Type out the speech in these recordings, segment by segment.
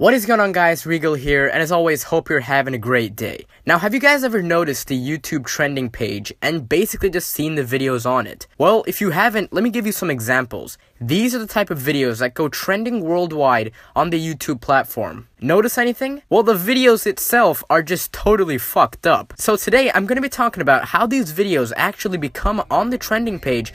What is going on guys, Regal here, and as always, hope you're having a great day. Now, have you guys ever noticed the YouTube trending page and basically just seen the videos on it? Well, if you haven't, let me give you some examples. These are the type of videos that go trending worldwide on the YouTube platform. Notice anything? Well, the videos itself are just totally fucked up. So today, I'm going to be talking about how these videos actually become on the trending page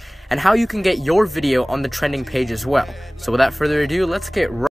and how you can get your video on the trending page as well. So without further ado, let's get right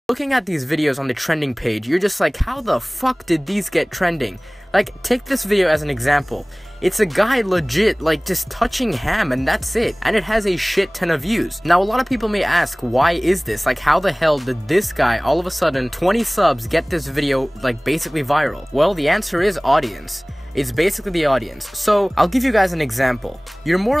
Looking at these videos on the trending page, you're just like, how the fuck did these get trending? Like, take this video as an example. It's a guy legit, like, just touching ham, and that's it. And it has a shit ton of views. Now, a lot of people may ask, why is this? Like, how the hell did this guy, all of a sudden, 20 subs, get this video, like, basically viral? Well, the answer is audience. It's basically the audience. So, I'll give you guys an example. You're more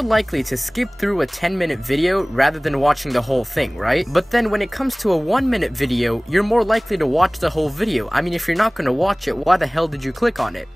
likely to skip through a 10 minute video rather than watching the whole thing, right? But then when it comes to a 1 minute video, you're more likely to watch the whole video. I mean, if you're not gonna watch it, why the hell did you click on it?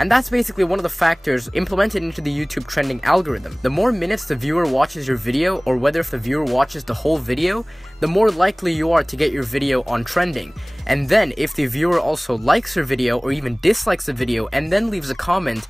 And that's basically one of the factors implemented into the YouTube trending algorithm. The more minutes the viewer watches your video, or whether if the viewer watches the whole video, the more likely you are to get your video on trending. And then if the viewer also likes your video or even dislikes the video and then leaves a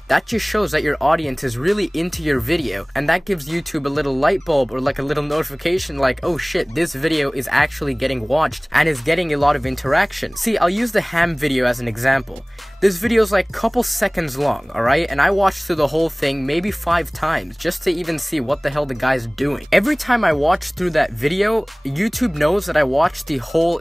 that just shows that your audience is really into your video and that gives YouTube a little light bulb or like a little notification like, oh shit, this video is actually getting watched and is getting a lot of interaction. See, I'll use the ham video as an example. This video is like a couple seconds long, alright? And I watched through the whole thing maybe five times just to even see what the hell the guy's doing. Every time I watch through that video, YouTube knows that I watched the whole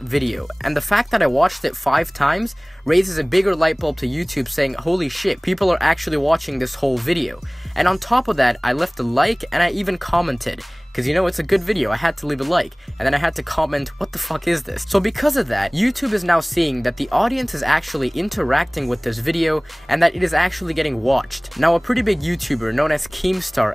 video. And the fact that I watched it five times raises a bigger light bulb to YouTube saying, holy shit, people are actually watching this whole video. And on top of that, I left a like and I even commented because you know it's a good video, I had to leave a like, and then I had to comment, what the fuck is this? So because of that, YouTube is now seeing that the audience is actually interacting with this video, and that it is actually getting watched. Now a pretty big YouTuber known as Keemstar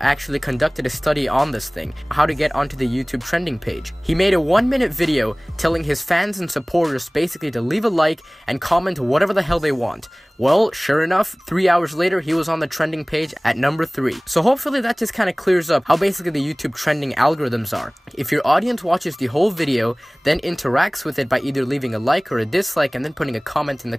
actually conducted a study on this thing, how to get onto the YouTube trending page. He made a one minute video telling his fans and supporters basically to leave a like and comment whatever the hell they want. Well, sure enough, three hours later, he was on the trending page at number three. So hopefully that just kind of clears up how basically the YouTube trending algorithms are. If your audience watches the whole video, then interacts with it by either leaving a like or a dislike and then putting a comment in the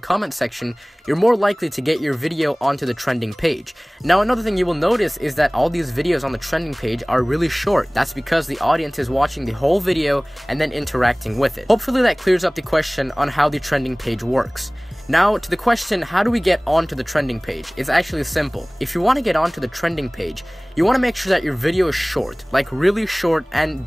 comment section, you're more likely to get your video onto the trending page. Now another thing you will notice is that all these videos on the trending page are really short. That's because the audience is watching the whole video and then interacting with it. Hopefully that clears up the question on how the trending page works. Now, to the question, how do we get onto the trending page? It's actually simple. If you want to get onto the trending page, you want to make sure that your video is short, like really short, and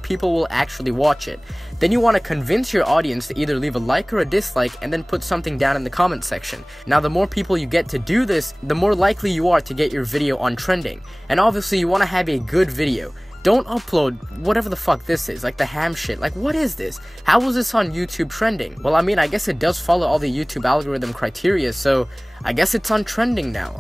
people will actually watch it. Then you want to convince your audience to either leave a like or a dislike and then put something down in the comment section. Now, the more people you get to do this, the more likely you are to get your video on trending. And obviously, you want to have a good video. Don't upload whatever the fuck this is, like the ham shit. Like, what is this? How was this on YouTube trending? Well, I mean, I guess it does follow all the YouTube algorithm criteria, so I guess it's on trending now,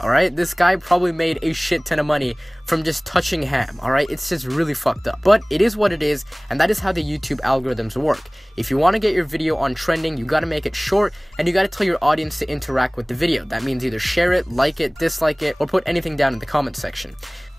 alright? This guy probably made a shit ton of money from just touching ham, alright? It's just really fucked up. But it is what it is, and that is how the YouTube algorithms work. If you want to get your video on trending, you gotta make it short, and you gotta tell your audience to interact with the video. That means either share it, like it, dislike it, or put anything down in the comment section.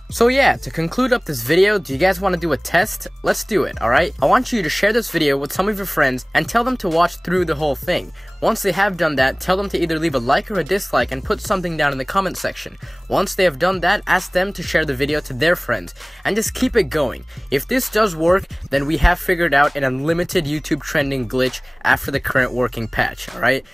So yeah, to conclude up this video, do you guys want to do a test? Let's do it, alright? I want you to share this video with some of your friends and tell them to watch through the whole thing. Once they have done that, tell them to either leave a like or a dislike and put something down in the comment section. Once they have done that, ask them to share the video to their friends, and just keep it going. If this does work, then we have figured out an unlimited YouTube trending glitch after the current working patch, alright?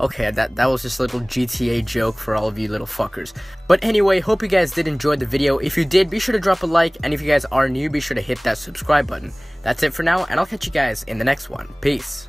Okay, that, that was just a little GTA joke for all of you little fuckers. But anyway, hope you guys did enjoy the video. If you did, be sure to drop a like, and if you guys are new, be sure to hit that subscribe button. That's it for now, and I'll catch you guys in the next one. Peace.